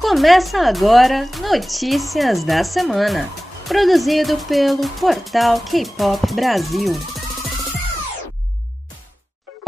Começa agora Notícias da Semana, produzido pelo portal K-Pop Brasil.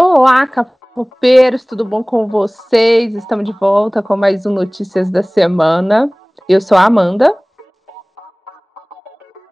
Olá, capopeiros, tudo bom com vocês? Estamos de volta com mais um Notícias da Semana. Eu sou a Amanda.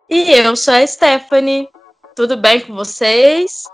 E eu sou a Stephanie. Tudo bem com vocês?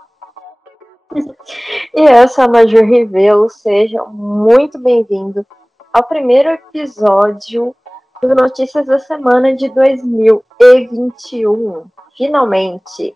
E eu sou a Major Rivelo. Sejam muito bem-vindos ao primeiro episódio do Notícias da Semana de 2021. Finalmente!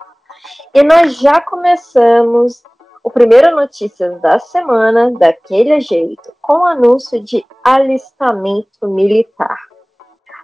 E nós já começamos o primeiro Notícias da Semana daquele jeito, com o anúncio de alistamento militar.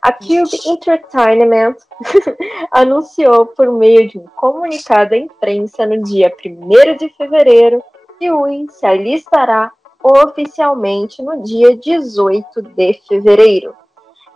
A Cube Entertainment anunciou por meio de um comunicado à imprensa no dia 1 de fevereiro que Yui se alistará oficialmente no dia 18 de fevereiro.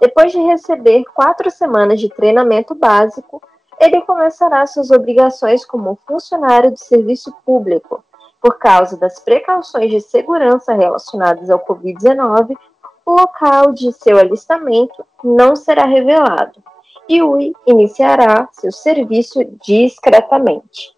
Depois de receber quatro semanas de treinamento básico, ele começará suas obrigações como funcionário de serviço público. Por causa das precauções de segurança relacionadas ao Covid-19, o local de seu alistamento não será revelado. Yui iniciará seu serviço discretamente.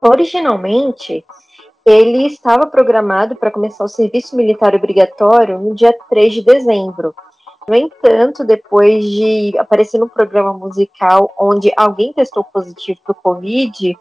Originalmente, ele estava programado para começar o serviço militar obrigatório no dia 3 de dezembro. No entanto, depois de aparecer no programa musical onde alguém testou positivo para o Covid,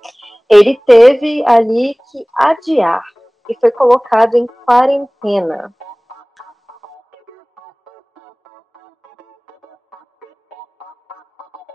ele teve ali que adiar e foi colocado em quarentena.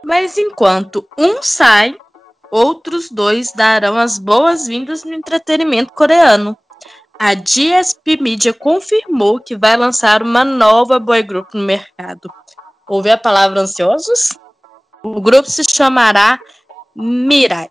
Mas enquanto um sai, outros dois darão as boas-vindas no entretenimento coreano. A GSP Media confirmou que vai lançar uma nova boy group no mercado. Ouve a palavra ansiosos? O grupo se chamará Mirai.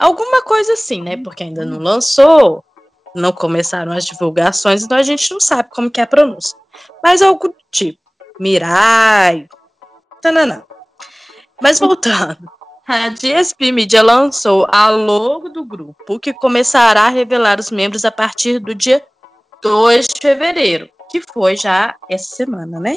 Alguma coisa assim, né? Porque ainda não lançou, não começaram as divulgações, então a gente não sabe como que é a pronúncia. Mas algo tipo Mirai. Tananã. Mas voltando, a GSP Media lançou a logo do grupo, que começará a revelar os membros a partir do dia 2 de fevereiro, que foi já essa semana, né?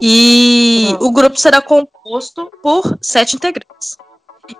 E o grupo será composto por sete integrantes.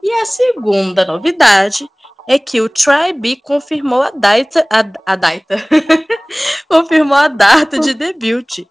E a segunda novidade é que o Tribe confirmou a data, a, a data, confirmou a data de debut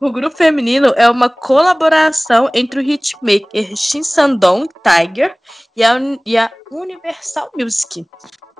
o grupo feminino é uma colaboração entre o hitmaker Shin Sandong Tiger e a, e a Universal Music.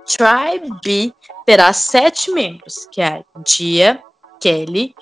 Tribe B terá sete membros, que é Dia, Kelly,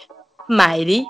Mairi,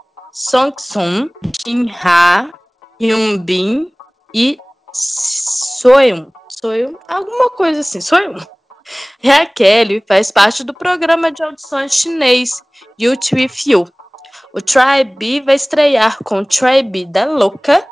Ha, Hyun Bin e Soeun. Soeun, alguma coisa assim, a Kelly faz parte do programa de audições chinês Youth With You, o Try B vai estrear com Try B da Louca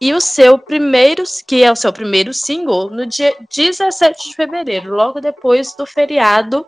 e o seu primeiro, que é o seu primeiro single, no dia 17 de fevereiro, logo depois do feriado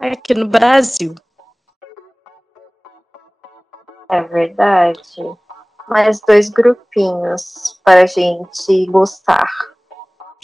aqui no Brasil. É verdade. Mais dois grupinhos para a gente gostar.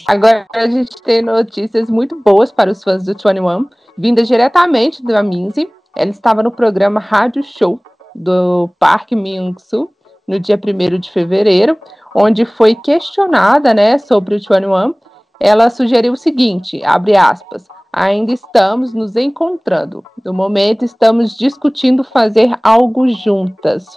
Agora a gente tem notícias muito boas para os fãs do 21, vindas diretamente da Minzy. Ela estava no programa Rádio Show do Park Myung-soo no dia 1 de fevereiro, onde foi questionada né, sobre o 21. Ela sugeriu o seguinte, abre aspas, ainda estamos nos encontrando. No momento estamos discutindo fazer algo juntas,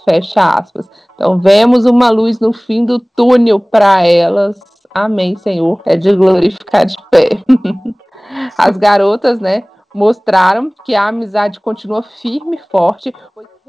fecha aspas. Então vemos uma luz no fim do túnel para elas. Amém, Senhor. É de glorificar de pé. As garotas, né, mostraram que a amizade continua firme e forte,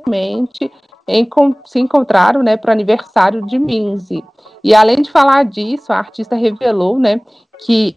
recentemente se encontraram né, para o aniversário de Minzy. E além de falar disso, a artista revelou né, que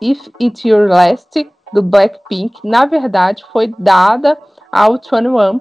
If It's Your Last, do Blackpink, na verdade foi dada ao 21.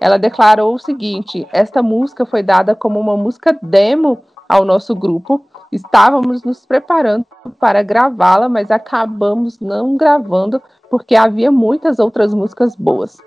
Ela declarou o seguinte: esta música foi dada como uma música demo ao nosso grupo. Estávamos nos preparando para gravá-la, mas acabamos não gravando porque havia muitas outras músicas boas.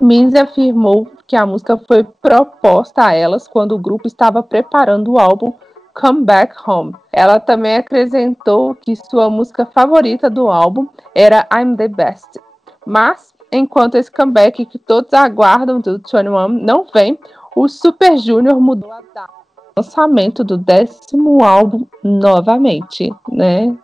Minzy afirmou que a música foi proposta a elas quando o grupo estava preparando o álbum Come Back Home. Ela também acrescentou que sua música favorita do álbum era I'm the Best. Mas, enquanto esse comeback que todos aguardam do 21 não vem, o Super Junior mudou a data lançamento do décimo álbum novamente, né?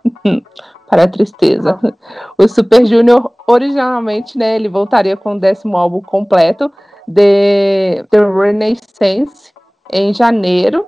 Para a tristeza. O Super Junior, originalmente, né, ele voltaria com o décimo álbum completo, The, The Renaissance, em janeiro.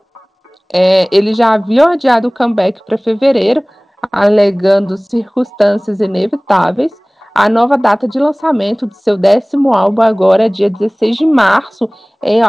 É, ele já havia adiado o comeback para fevereiro, alegando circunstâncias inevitáveis. A nova data de lançamento de seu décimo álbum agora é dia 16 de março, em,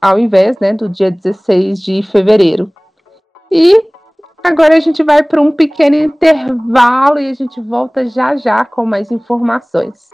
ao invés né, do dia 16 de fevereiro. E agora a gente vai para um pequeno intervalo e a gente volta já já com mais informações.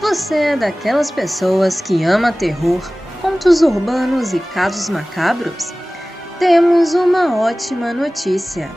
Você é daquelas pessoas que ama terror, contos urbanos e casos macabros? Temos uma ótima notícia.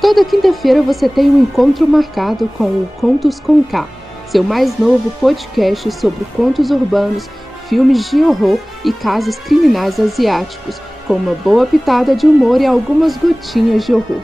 Toda quinta-feira você tem um encontro marcado com o Contos com K, seu mais novo podcast sobre contos urbanos, filmes de horror e casos criminais asiáticos, com uma boa pitada de humor e algumas gotinhas de horror.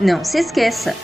Não se esqueça,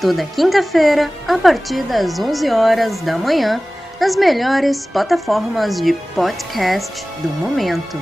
toda quinta-feira, a partir das 11 horas da manhã, nas melhores plataformas de podcast do momento.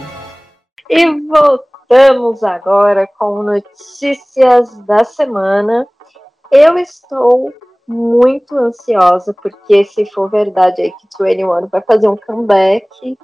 E voltamos agora com notícias da semana. Eu estou muito ansiosa, porque se for verdade aí que 21 vai fazer um comeback,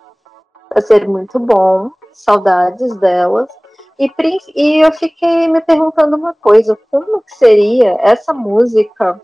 vai ser muito bom. Saudades delas. E, e eu fiquei me perguntando uma coisa: como que seria essa música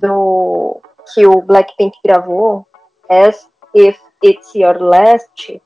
do que o Blackpink gravou, As If It's Your Last?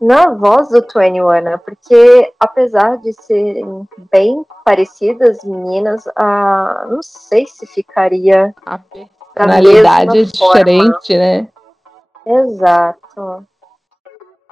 na voz do 21, né? Porque apesar de serem bem parecidas meninas, ah, não sei se ficaria a personalidade é diferente, né? Exato.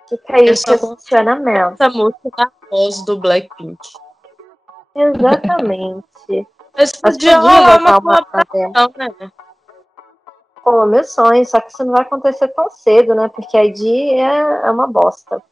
Fica aí o questionamento. Essa música na voz do Blackpink. Exatamente. Mas podia rolar uma colaboração, né? Pô, meu sonho, só que isso não vai acontecer tão cedo, né? Porque a ID é, é uma bosta.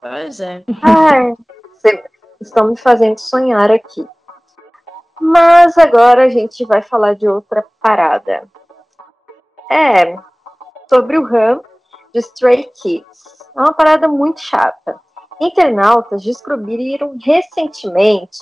Pois é. Ai, estão me fazendo sonhar aqui. Mas agora a gente vai falar de outra parada. É, sobre o RAM de Stray Kids. É uma parada muito chata. Internautas descobriram recentemente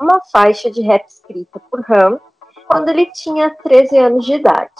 uma faixa de rap escrita por Ram quando ele tinha 13 anos de idade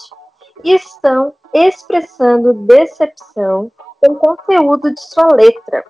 e estão expressando decepção com o conteúdo de sua letra.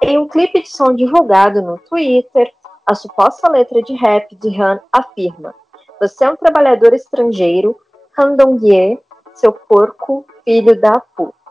Em um clipe de som divulgado no Twitter, a suposta letra de rap de Han afirma: Você é um trabalhador estrangeiro, Han Dong-ye, seu porco, filho da puta.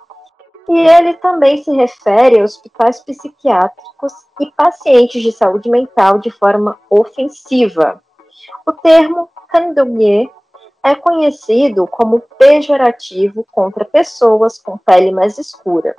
E ele também se refere a hospitais psiquiátricos e pacientes de saúde mental de forma ofensiva. O termo Dong-ye é conhecido como pejorativo contra pessoas com pele mais escura,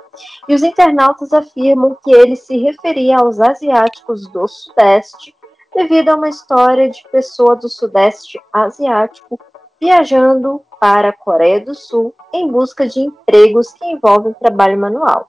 e os internautas afirmam que ele se referia aos asiáticos do Sudeste devido a uma história de pessoa do Sudeste asiático viajando para a Coreia do Sul em busca de empregos que envolvem trabalho manual.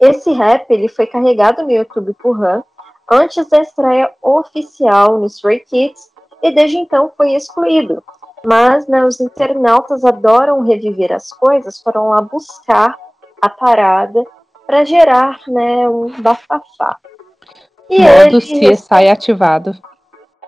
Esse rap ele foi carregado no YouTube por Han antes da estreia oficial no Stray Kids e desde então foi excluído, mas né, os internautas adoram reviver as coisas, foram lá buscar a parada para gerar né, um bafafá. E Modo ele... CSI ativado.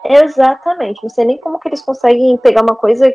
Exatamente. Não sei nem como que eles conseguem pegar uma coisa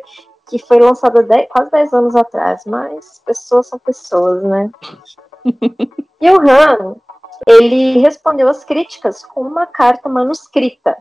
que foi lançada dez, quase 10 anos atrás, mas pessoas são pessoas, né? e o Han, ele respondeu às críticas com uma carta manuscrita,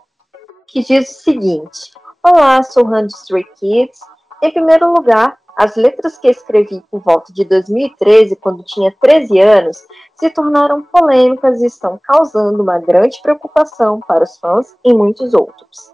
que diz o seguinte: Olá, sou Han de Stray Kids. Em primeiro lugar, as letras que escrevi por volta de 2013, quando tinha 13 anos, se tornaram polêmicas e estão causando uma grande preocupação para os fãs e muitos outros.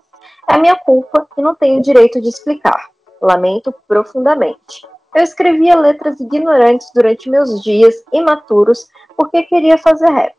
É minha culpa e não tenho direito de explicar. Lamento profundamente. Eu escrevia letras ignorantes durante meus dias imaturos porque queria fazer rap.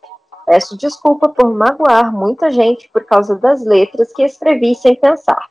Peço desculpa por magoar muita gente por causa das letras que escrevi sem pensar.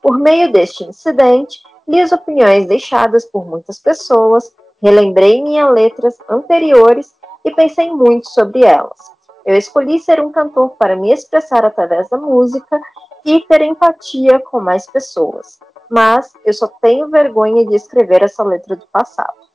Por meio deste incidente, li as opiniões deixadas por muitas pessoas, relembrei minhas letras anteriores e pensei muito sobre elas. Eu escolhi ser um cantor para me expressar através da música e ter empatia com mais pessoas. Mas eu só tenho vergonha de escrever essa letra do passado.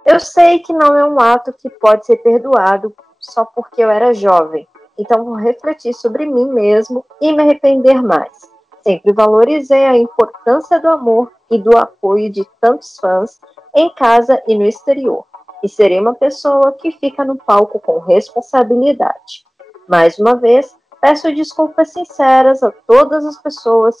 Eu sei que não é um ato que pode ser perdoado só porque eu era jovem, então vou refletir sobre mim mesmo e me arrepender mais. Sempre valorizei a importância do amor e do apoio de tantos fãs em casa e no exterior, e serei uma pessoa que fica no palco com responsabilidade. Mais uma vez, peço desculpas sinceras a todas as pessoas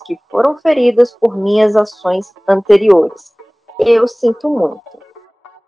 que foram feridas por minhas ações anteriores. Eu sinto muito.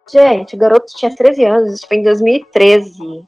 Gente, o garoto tinha 13 anos, isso foi em 2013.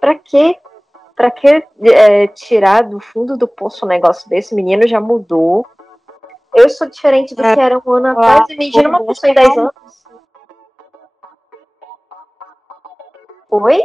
Pra que, pra que é, tirar do fundo do poço um negócio desse? O menino já mudou. Eu sou diferente do que era um ano atrás e me uma pessoa em 10 anos. Oi?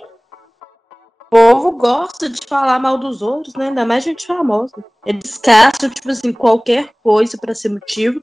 O povo gosta de falar mal dos outros, né? Ainda mais gente famosa. Eles caçam, tipo assim, qualquer coisa para ser motivo.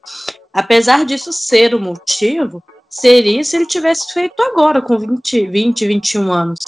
Apesar disso ser o motivo, seria se ele tivesse feito agora, com 20, 20 21 anos.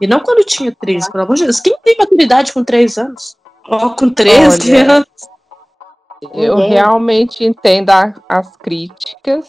E não quando tinha 13, pelo amor de Deus. Quem tem maturidade com 3 anos? Ou com 13 Olha, anos? Eu realmente entendo a, as críticas,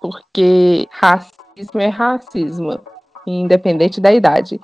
porque racismo é racismo, independente da idade.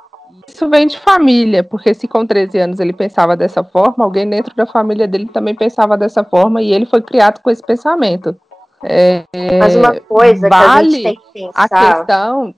Isso vem de família, porque se com 13 anos ele pensava dessa forma, alguém dentro da família dele também pensava dessa forma e ele foi criado com esse pensamento. É, Mas uma coisa vale que a gente tem que pensar. A questão.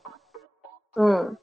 Hum.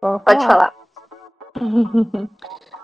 Pode falar.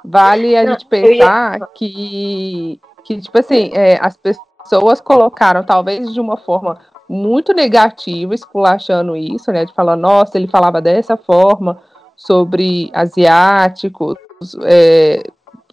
vale a Não, gente pensar ia... que, que, tipo assim, é, as pessoas colocaram, talvez de uma forma muito negativa, esculachando isso, né? De falar, nossa, ele falava dessa forma sobre asiáticos, é,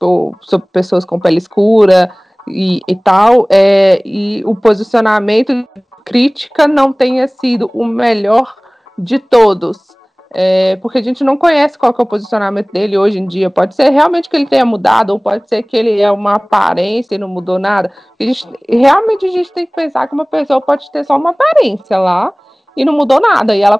ou sobre pessoas com pele escura e, e tal, é, e o posicionamento crítica não tenha sido o melhor de todos. É, porque a gente não conhece qual é o posicionamento dele hoje em dia. Pode ser realmente que ele tenha mudado, ou pode ser que ele é uma aparência e não mudou nada. A gente, realmente a gente tem que pensar que uma pessoa pode ter só uma aparência lá e não mudou nada, e ela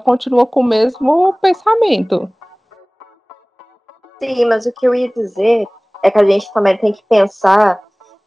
continua com o mesmo pensamento. Sim, mas o que eu ia dizer é que a gente também tem que pensar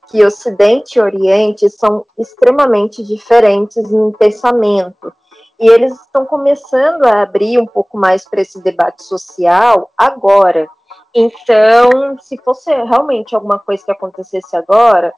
que Ocidente e Oriente são extremamente diferentes em pensamento. E eles estão começando a abrir um pouco mais para esse debate social agora. Então, se fosse realmente alguma coisa que acontecesse agora,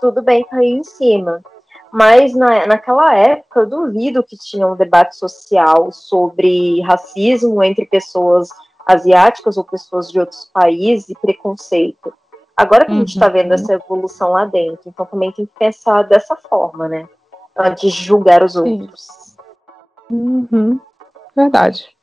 tudo bem cair em cima. Mas na, naquela época, eu duvido que tinha um debate social sobre racismo entre pessoas asiáticas ou pessoas de outros países e preconceito. Agora que a gente está uhum. vendo essa evolução lá dentro, então também tem que pensar dessa forma, né? Antes de julgar os Sim. Uhum. Verdade.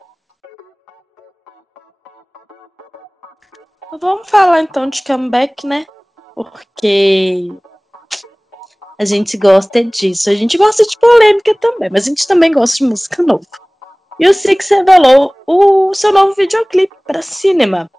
Vamos falar então de comeback, né? Porque a gente gosta disso. A gente gosta de polêmica também, mas a gente também gosta de música nova. E o Six revelou o seu novo videoclipe para cinema.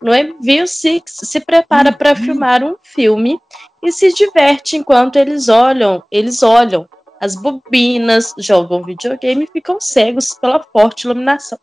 No MV, o Six se prepara para uhum. filmar um filme e se diverte enquanto eles olham, eles olham as bobinas, jogam videogame e ficam cegos pela forte iluminação.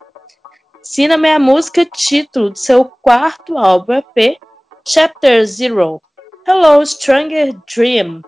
Cinema é a música título do seu quarto álbum EP, Chapter Zero, Hello Stranger Dream,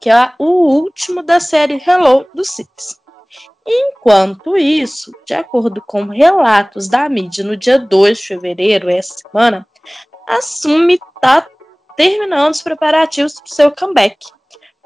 que é o último da série Hello do Six. Enquanto isso, de acordo com relatos da mídia no dia 2 de fevereiro, essa semana, a Sumi está terminando os preparativos para o seu comeback.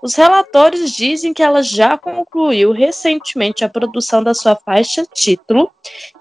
Os relatórios dizem que ela já concluiu recentemente a produção da sua faixa título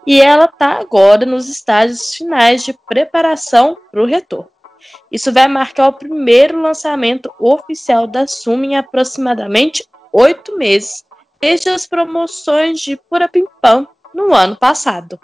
e ela está agora nos estágios finais de preparação para o retorno. Isso vai marcar o primeiro lançamento oficial da Sumi em aproximadamente oito meses, desde as promoções de Pura Pimpão no ano passado.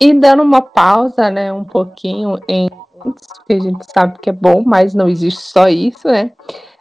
E dando uma pausa, né, um pouquinho em que a gente sabe que é bom, mas não existe só isso, né?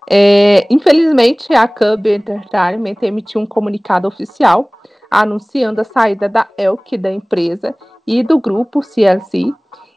É, infelizmente, a Cub Entertainment emitiu um comunicado oficial anunciando a saída da Elk da empresa e do grupo CLC.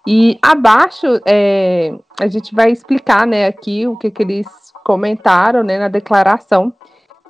E abaixo é, a gente vai explicar né, aqui o que, que eles comentaram né, na declaração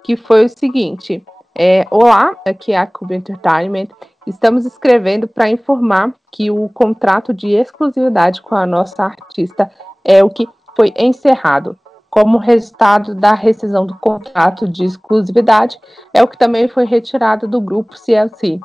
que foi o seguinte: é, Olá, aqui é a Cube Entertainment. Estamos escrevendo para informar que o contrato de exclusividade com a nossa artista é o que foi encerrado. como resultado da rescisão do contrato de exclusividade, é o que também foi retirado do grupo CLC.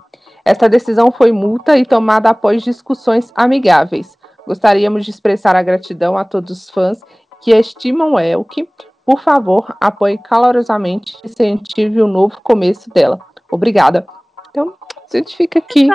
Esta decisão foi multa e tomada após discussões amigáveis. Gostaríamos de expressar a gratidão a todos os fãs que estimam Elke. Por favor, apoie calorosamente e incentive o novo começo dela. Obrigada. Então, a gente fica aqui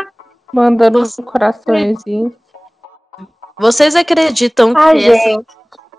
mandando os coraçõezinhos. Vocês acreditam Ai, que essa-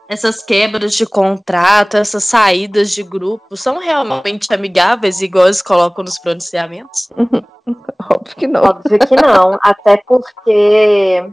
essas quebras de contrato, essas saídas de grupo, são realmente amigáveis, igual eles colocam nos pronunciamentos? Óbvio que não. Óbvio que não. Até porque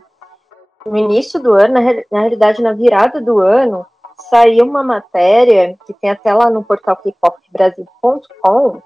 no início do ano, na realidade, na virada do ano, saiu uma matéria que tem até lá no portal kpopbrasil.com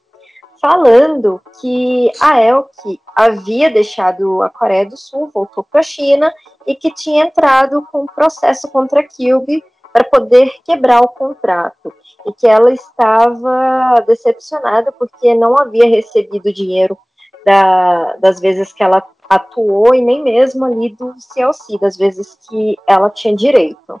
falando que a Elke havia deixado a Coreia do Sul, voltou para a China e que tinha entrado com um processo contra a Kilby para poder quebrar o contrato e que ela estava decepcionada porque não havia recebido dinheiro da- das vezes que ela atuou e nem mesmo ali do CLC, das vezes que ela tinha direito.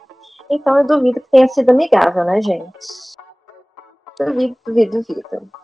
Então eu duvido que tenha sido amigável, né, gente? Duvido, duvido, duvido.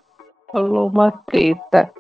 Rolou uma treta.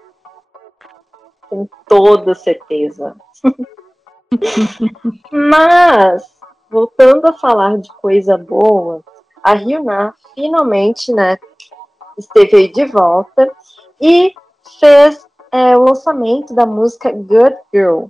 Com toda certeza. Mas, voltando a falar de coisa boa, a Ryuna finalmente, né, esteve aí de volta e fez é, o lançamento da música Good Girl,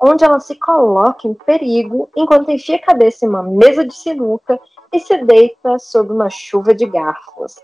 onde ela se coloca em perigo enquanto enfia a cabeça em uma mesa de sinuca e se deita sob uma chuva de garfos.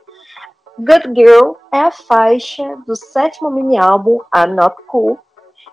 Good Girl é a faixa do sétimo mini álbum I'm Not Cool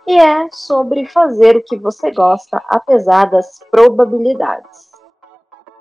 e é sobre fazer o que você gosta, apesar das probabilidades.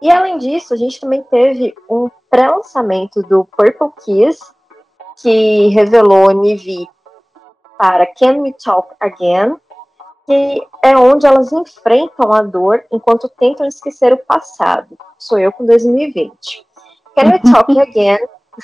E além disso, a gente também teve um pré-lançamento do Purple Kiss, que revelou Nivi para Can We Talk Again, que é onde elas enfrentam a dor enquanto tentam esquecer o passado. Sou eu com 2020. Can We Talk Again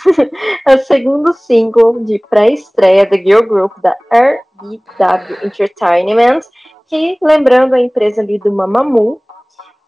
é o segundo single de pré-estreia da girl group da RBW Entertainment, que, lembrando a empresa ali do Mamamoo,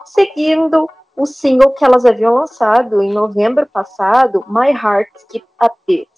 seguindo o single que elas haviam lançado em novembro passado, My Heart Skip a Beat.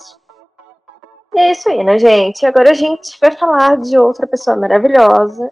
E é isso aí, né, gente? Agora a gente vai falar de outra pessoa maravilhosa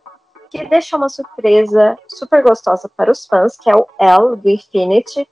que deixou uma surpresa super gostosa para os fãs, que é o L do Infinity.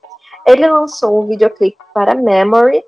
Ele lançou um videoclipe para Memory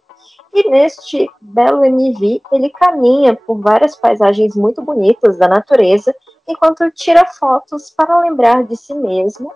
e neste belo MV ele caminha por várias paisagens muito bonitas da natureza enquanto tira fotos para lembrar de si mesmo.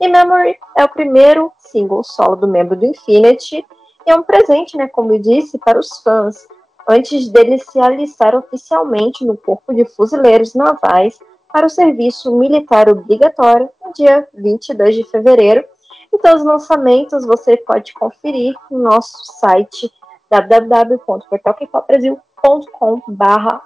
E Memory é o primeiro single solo do membro do Infinity e é um presente, né, como eu disse, para os fãs antes dele se alistar oficialmente no Corpo de Fuzileiros Navais para o serviço militar obrigatório no dia 22 de fevereiro. Então, os lançamentos você pode conferir no nosso site www.portalkpopbrasil.com.br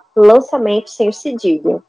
lançamento sem o cedilho.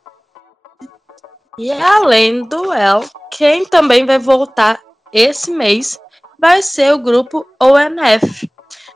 E além do El, quem também vai voltar esse mês vai ser o grupo ONF.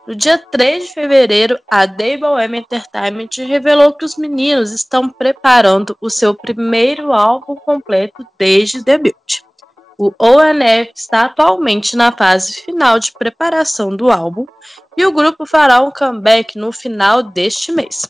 No dia 3 de fevereiro, a M Entertainment revelou que os meninos estão preparando o seu primeiro álbum completo desde o debut. O ONF está atualmente na fase final de preparação do álbum e o grupo fará um comeback no final deste mês.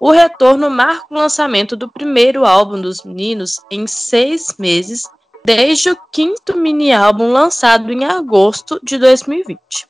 O retorno marca o lançamento do primeiro álbum dos meninos em seis meses, desde o quinto mini-álbum lançado em agosto de 2020.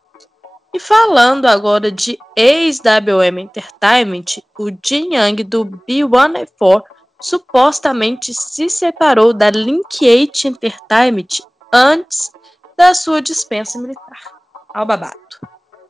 E falando agora de ex-WM Entertainment, o Jin Young do B1A4 supostamente se separou da Link8 Entertainment antes da sua dispensa militar. Ao babado.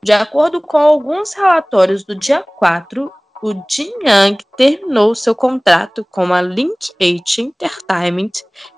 De acordo com alguns relatórios do dia 4, o Jin Young terminou seu contrato com a Link8 Entertainment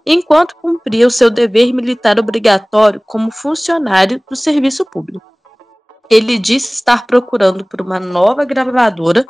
enquanto cumpria o seu dever militar obrigatório como funcionário do serviço público. Ele disse estar procurando por uma nova gravadora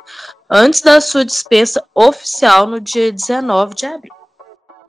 antes da sua dispensa oficial no dia 19 de abril.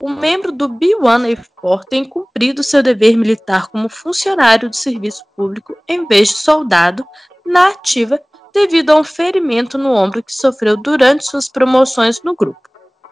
O membro do B1A4 tem cumprido seu dever militar como funcionário do serviço público em vez de soldado na ativa devido a um ferimento no ombro que sofreu durante suas promoções no grupo.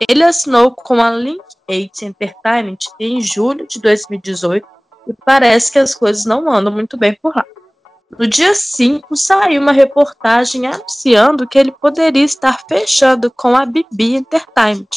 Ele assinou com a Link8 Entertainment em julho de 2018 e parece que as coisas não andam muito bem por lá. No dia 5, saiu uma reportagem anunciando que ele poderia estar fechando com a Bibi Entertainment.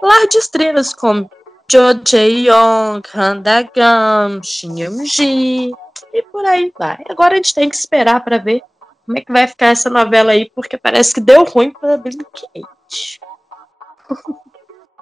Lar de estrelas como Jo Jae-young, Han Da-gam, Shin Yeon-ji e por aí vai. Agora a gente tem que esperar para ver como é que vai ficar essa novela aí, porque parece que deu ruim para Billy Kate.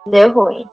Deu ruim.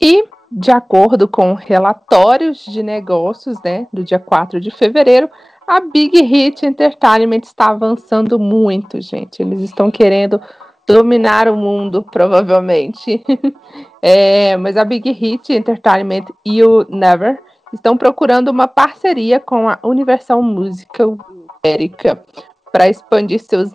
E, de acordo com relatórios de negócios né, do dia 4 de fevereiro, a Big Hit Entertainment está avançando muito, gente. Eles estão querendo dominar o mundo, provavelmente. é, mas a Big Hit Entertainment e o Never estão procurando uma parceria com a Universal Musical Erika para expandir seus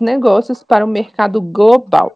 negócios para o mercado global.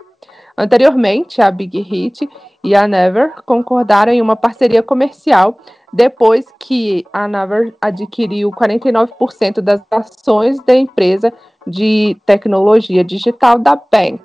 Anteriormente, a Big Hit e a Never concordaram em uma parceria comercial depois que a Never adquiriu 49% das ações da empresa de tecnologia digital da Banks,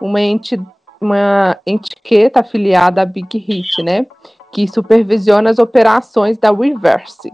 uma, enti uma etiqueta afiliada à Big Hit, né? que supervisiona as operações da Reverse.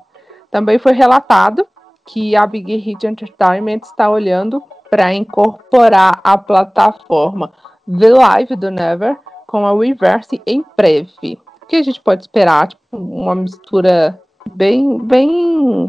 Também foi relatado que a Big Hit Entertainment está olhando para incorporar a plataforma The Live do Never com a Reverse em breve. O que a gente pode esperar? Tipo, uma mistura bem, bem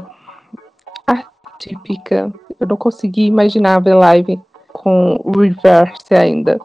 atípica. Eu não consegui imaginar The Live com Reverse ainda.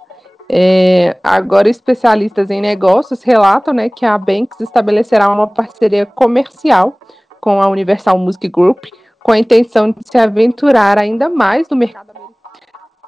É, agora, especialistas em negócios relatam né, que a Banks estabelecerá uma parceria comercial com a Universal Music Group, com a intenção de se aventurar ainda mais no mercado americano.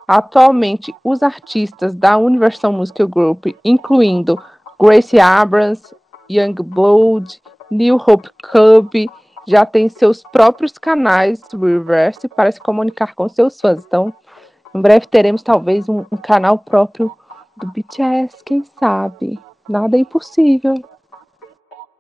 Atualmente, os artistas da Universal Music Group, incluindo Gracie Abrams, Youngblood, New Hope Club, já têm seus próprios canais Reverse para se comunicar com seus fãs. Então, em breve teremos talvez um, um canal próprio do BTS, quem sabe? Nada é impossível.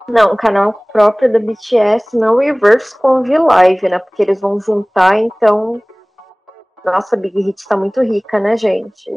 Não, o canal próprio da BTS não reverse com V-Live, né? Porque eles vão juntar, então. Nossa, Big Hit tá muito rica, né, gente?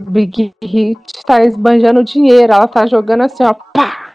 Big Hit tá esbanjando dinheiro, ela tá jogando assim, ó, pá!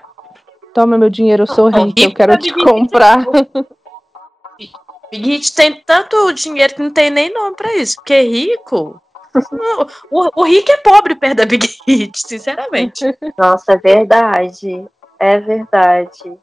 Toma meu dinheiro, eu sou rica, eu quero te comprar. Big Hit tem tanto dinheiro que não tem nem nome pra isso, porque rico o, o Rick é pobre perto da Big Hit, sinceramente. Nossa, é verdade. É verdade.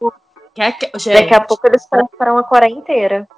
Daqui a pouco eles compram a Coreia inteira.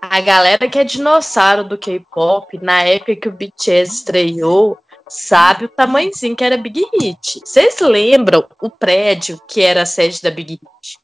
A galera que é dinossauro do K-pop, na época que o BTS estreou, sabe o tamanhozinho que era Big Hit. Vocês lembram o prédio que era a sede da Big Hit?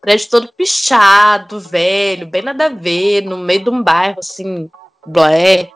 prédio todo pichado, velho, bem nada a ver, no meio de um bairro assim, blé.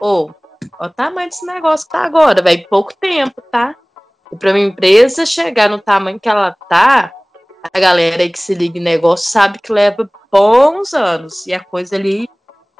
Ô, oh, Olha o tamanho desse negócio que tá agora, velho. Pouco tempo, tá? E para uma empresa chegar no tamanho que ela tá, a galera aí que se liga em negócio sabe que leva bons anos. E a coisa ali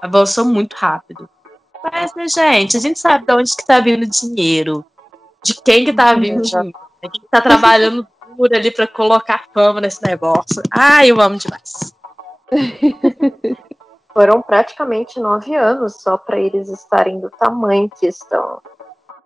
avançou muito rápido. Mas, né, gente, a gente sabe de onde que tá vindo dinheiro. De quem que tá vindo dinheiro. De quem tá trabalhando duro ali para colocar fama nesse negócio. Ai, eu amo demais. Foram praticamente nove anos só para eles estarem do tamanho que estão.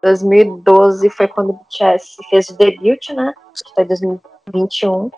2012 foi quando o BTS fez o debut, né? Acho que foi 2021.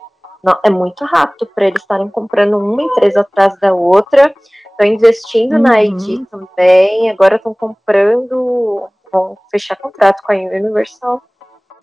Não, é muito rápido para eles estarem comprando uma empresa atrás da outra. Estão investindo uhum. na ID também. Agora estão comprando. Vão fechar contrato com a Universal.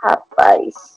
Rapaz.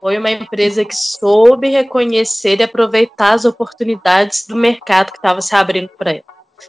Foi uma empresa que soube reconhecer e aproveitar as oportunidades do mercado que estava se abrindo para ela.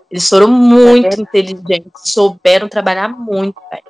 Eles foram muito é inteligentes, souberam trabalhar muito, velho.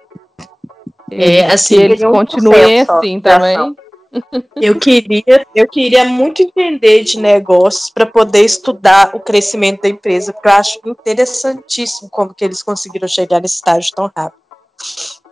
É, assim, eles continuem assim também. Eu queria, eu queria muito entender de negócios para poder estudar o crescimento da empresa, porque eu acho interessantíssimo como que eles conseguiram chegar nesse estágio tão rápido.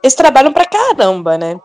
Eles trabalham para caramba, né?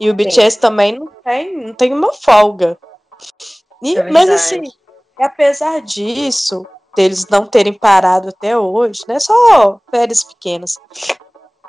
E o BTS Sim. também não tem, não tem uma folga. E, é mas assim, apesar disso, deles não terem parado até hoje, né? Só férias pequenas.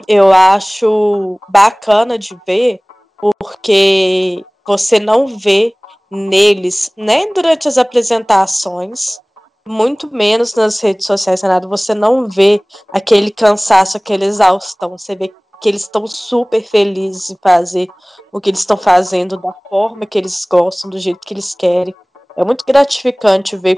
Eu acho bacana de ver, porque você não vê neles, nem durante as apresentações, muito menos nas redes sociais, nada, você não vê aquele cansaço, aquele exaustão. Você vê que eles estão super felizes em fazer o que eles estão fazendo, da forma que eles gostam, do jeito que eles querem. É muito gratificante ver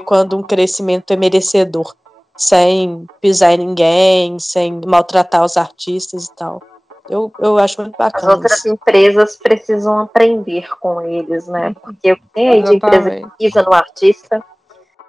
quando um crescimento é merecedor, sem pisar em ninguém, sem maltratar os artistas e tal. Eu, eu acho muito bacana. As outras empresas precisam aprender com eles, né? Porque o que tem aí de empresa que pisa no artista,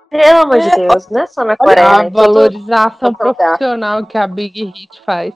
pelo amor é, de Deus, não é só na Coreia. A né? valorização profissional que a Big Hit faz,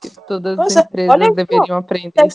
que todas as Nossa, empresas deveriam aprender.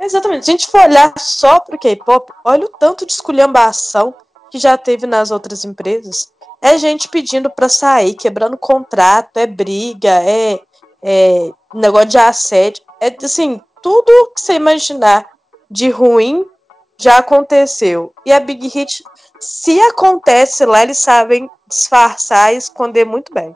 Exatamente. Se a gente for olhar só para o K-pop, olha o tanto de esculhambação que já teve nas outras empresas. É gente pedindo para sair, quebrando contrato, é briga, é, é negócio de assédio. É assim, tudo que você imaginar de ruim já aconteceu. E a Big Hit, se acontece lá, eles sabem disfarçar e esconder muito bem.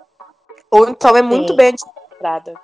Ou então é muito Sim. bem administrada.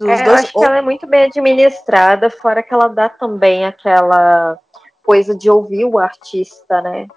É, eu acho que ela é muito bem administrada, fora que ela dá também aquela coisa de ouvir o artista, né?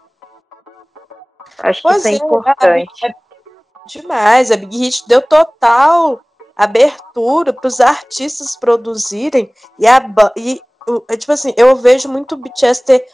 Acho pois que isso é, é importante. É demais. A Big Hit deu total abertura para os artistas produzirem e, a, e é, tipo assim, eu vejo muito o BTS ter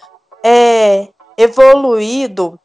é, evoluído.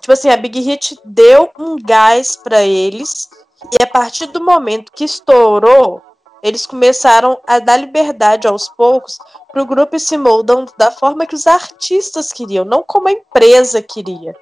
Tipo assim, a Big Hit deu um gás para eles e a partir do momento que estourou, eles começaram a dar liberdade aos poucos para o grupo se moldando da forma que os artistas queriam, não como a empresa queria,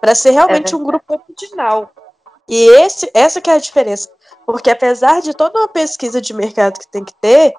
para ser realmente é um grupo original. E esse, essa que é a diferença. Porque apesar de toda uma pesquisa de mercado que tem que ter,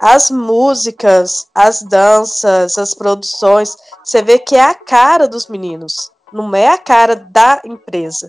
as músicas, as danças, as produções, você vê que é a cara dos meninos, não é a cara da empresa.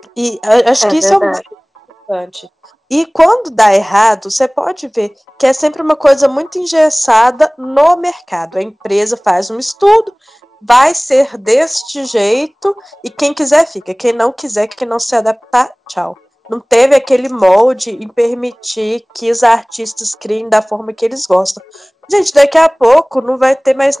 E acho é que isso verdade. é muito importante. E quando dá errado, você pode ver que é sempre uma coisa muito engessada no mercado. A empresa faz um estudo, vai ser deste jeito, e quem quiser fica. Quem não quiser, quem não se adaptar, tchau não teve aquele molde em permitir que os artistas criem da forma que eles gostam. Gente, daqui a pouco não vai ter mais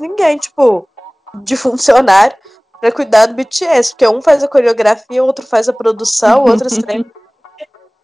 ninguém, tipo, de funcionário para cuidar do BTS, porque um faz a coreografia, outro faz a produção, outro escreve.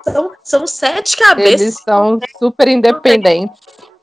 São, são sete cabeças. Eles são super independentes.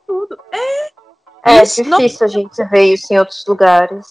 Tudo. É, é difícil não... a gente ver isso em outros lugares.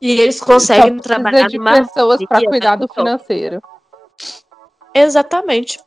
E eles conseguem trabalhar de pessoas para cuidar do financeiro. Exatamente.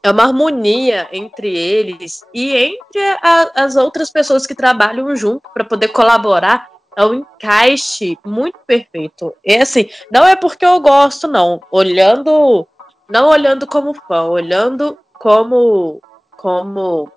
É uma harmonia entre eles e entre a, as outras pessoas que trabalham junto para poder colaborar. É um encaixe muito perfeito. E assim, não é porque eu gosto, não. Olhando, não olhando como fã, olhando como, como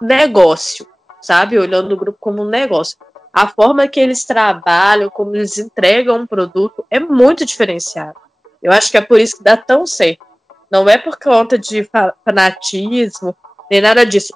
negócio, sabe? Olhando o grupo como um negócio. A forma que eles trabalham, como eles entregam um produto, é muito diferenciado. Eu acho que é por isso que dá tão certo. Não é por conta de fanatismo, nem nada disso.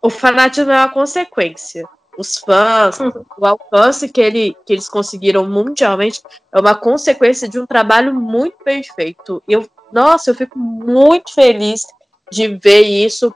O fanatismo é uma consequência. Os fãs, o alcance que, ele, que eles conseguiram mundialmente é uma consequência de um trabalho muito bem feito. Eu, nossa, eu fico muito feliz de ver isso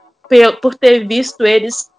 por ter visto eles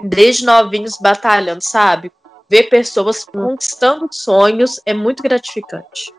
desde novinhos batalhando, sabe? Ver pessoas conquistando sonhos é muito gratificante.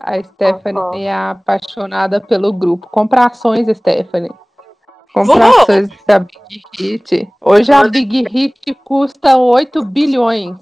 A Stephanie é apaixonada pelo grupo. Compra ações, Stephanie. Compra ações da Big Hit. Hoje a Big Hit custa 8 bilhões.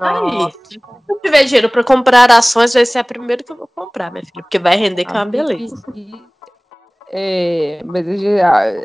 Aí, se eu tiver dinheiro para comprar ações, vai ser a primeira que eu vou comprar, minha filha, porque vai render que é uma beleza. É, mas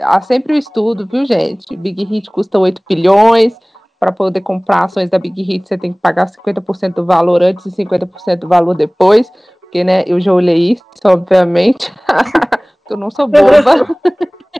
há sempre o um estudo, viu, gente? Big Hit custa 8 bilhões para poder comprar ações da Big Hit, você tem que pagar 50% do valor antes e 50% do valor depois, porque, né, eu já olhei isso, obviamente, eu não sou boba.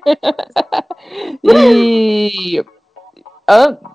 e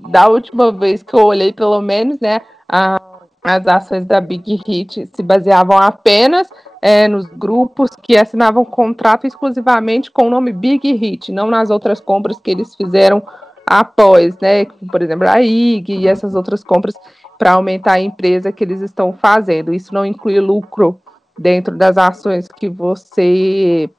da última vez que eu olhei, pelo menos, né, a, as ações da Big Hit se baseavam apenas é, nos grupos que assinavam contrato exclusivamente com o nome Big Hit, não nas outras compras que eles fizeram após, né? Por exemplo, a IG e essas outras compras para aumentar a empresa que eles estão fazendo. Isso não inclui lucro dentro das ações que você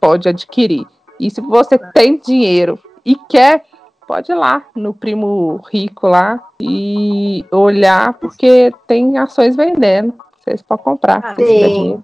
pode adquirir. E se você tem dinheiro e quer, pode ir lá no primo rico lá e olhar, porque tem ações vendendo. Vocês podem comprar. Ah, sim.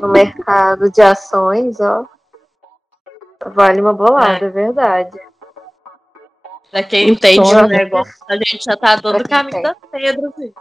no mercado de ações, ó. Vale uma bolada, é, é verdade. Pra quem entende o negócio, a gente já tá dando o caminho da pedra, filho.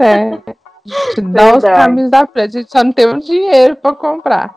É. Dá os caminhos da pedra, a gente só não tem um dinheiro pra comprar.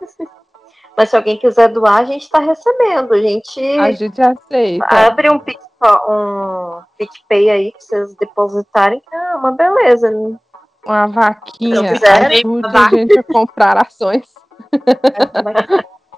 Mas se alguém quiser doar, a gente está recebendo. A gente, a gente aceita. Abre um, um PicPay aí que vocês depositarem, é uma beleza. Né? Uma vaquinha ajude a gente a comprar ações.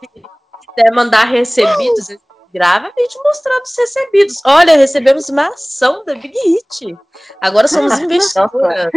Se quiser mandar recebidos, grava vídeo mostrando os recebidos. Olha, recebemos uma ação da Big Hit. Agora somos investidoras.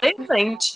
Presente.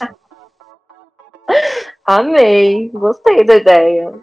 Amei, gostei da ideia.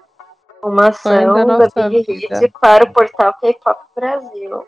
Uma ação da, da Big vida. Hit para o portal K-Pop Brasil.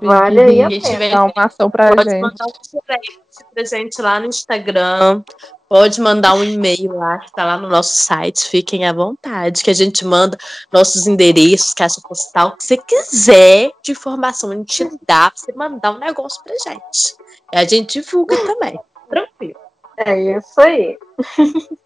Vale aí a pena. uma ação pra Pode gente. mandar um presente lá no Instagram. Pode mandar um e-mail lá, que tá lá no nosso site. Fiquem à vontade, que a gente manda nossos endereços, caixa postal, o que você quiser de informação. A gente dá pra você mandar um negócio pra gente. E a gente divulga também. Tranquilo. É isso aí.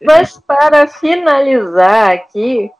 Mas para finalizar aqui,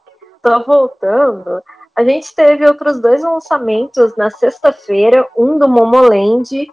tô voltando a gente teve outros dois lançamentos na sexta-feira, um do Momoland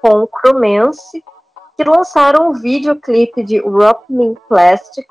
com Cromance, que lançaram um videoclipe de Rockman Plastic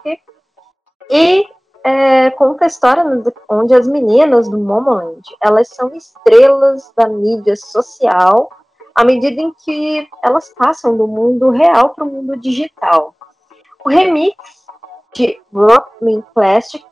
e é, conta a história onde as meninas do Momoland elas são estrelas da mídia social à medida em que elas passam do mundo real para o mundo digital. O remix de Rockman Plastic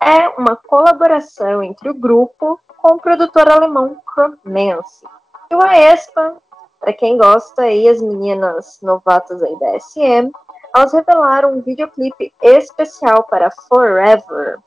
é uma colaboração entre o grupo com o produtor alemão Krummense. E o Aespa, para quem gosta aí, as meninas novatas aí da SM, elas revelaram um videoclipe especial para Forever.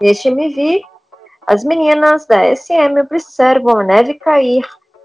Neste MV, as meninas da SM observam a neve cair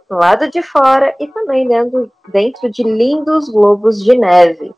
do lado de fora e também dentro, dentro de lindos globos de neve.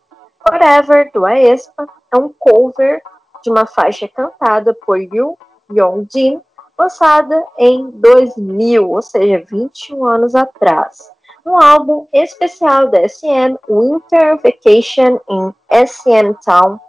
Forever, do Aespa, é um cover de uma faixa cantada por Yu Yong-jin, lançada em 2000, ou seja, 21 anos atrás. Um álbum especial da SM, Winter Vacation em smtown.com.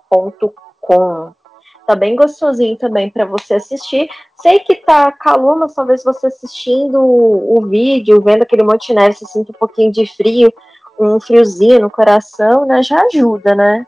Tá bem gostosinho também para você assistir. Sei que tá calor, mas talvez você assistindo o, vídeo, vendo aquele monte de neve, você sinta um pouquinho de frio, um friozinho no coração, né? Já ajuda, né?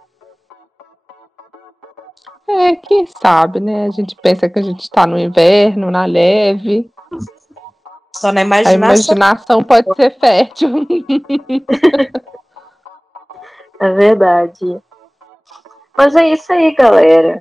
É, quem sabe, né? A gente pensa que a gente está no inverno, na neve. Só na imaginação. A imaginação pode ser fértil. é verdade. Mas é isso aí, galera.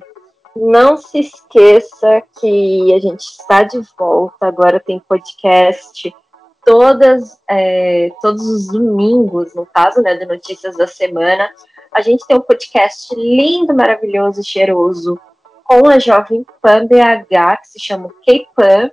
Não se esqueça que a gente está de volta. Agora tem podcast todas, é, todos os domingos, no caso, né, de notícias da semana. A gente tem um podcast lindo, maravilhoso, cheiroso, com a Jovem Pan BH, que se chama K-Pan.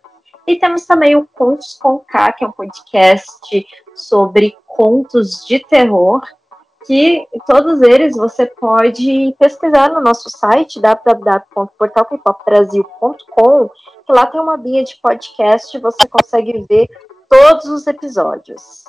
E temos também o Contos com K, que é um podcast sobre contos de terror, que todos eles você pode pesquisar no nosso site www.portalkpopbrasil.com, que lá tem uma linha de podcast e você consegue ver todos os episódios.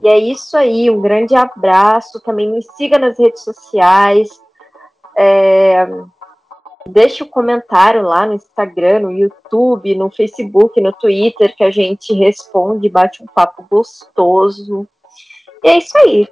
E é isso aí, um grande abraço. Também me siga nas redes sociais. É, deixe o um comentário lá no Instagram, no YouTube, no Facebook, no Twitter, que a gente responde, bate um papo gostoso. E é isso aí.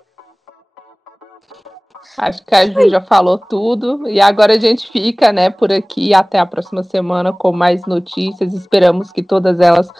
Acho que a Ju já falou tudo. E agora a gente fica, né, por aqui até a próxima semana com mais notícias. Esperamos que todas elas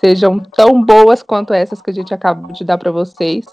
sejam tão boas quanto essas que a gente acabou de dar para vocês.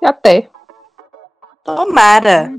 E até. Tomara.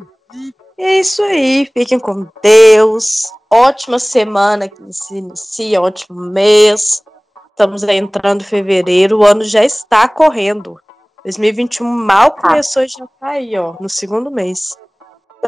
É isso aí. Fiquem com Deus. Ótima semana que se inicia, ótimo mês. Estamos entrando em fevereiro, o ano já está correndo. 2021 mal começou e já está aí, ó, no segundo mês.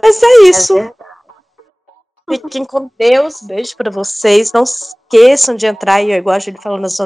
Mas é isso. É Fiquem com Deus. Beijo para vocês. Não esqueçam de entrar aí, igual a gente falou nas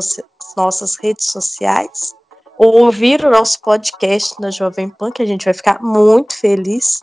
nossas redes sociais. Ouvir o nosso podcast na Jovem Pan, que a gente vai ficar muito feliz.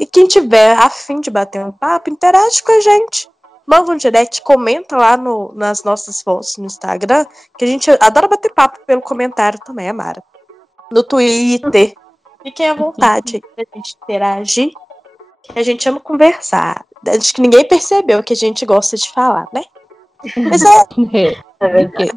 E quem tiver afim de bater um papo, interage com a gente. Manda um direct, comenta lá no, nas nossas fotos no Instagram, que a gente adora bater papo pelo comentário também, Amara. No Twitter. Fiquem à vontade pra gente interagir. A gente ama conversar. Acho que ninguém percebeu que a gente gosta de falar, né? Isso é... É verdade.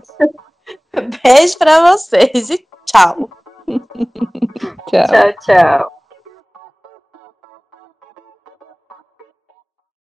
Beijo pra vocês e tchau. Tchau. Tchau, tchau.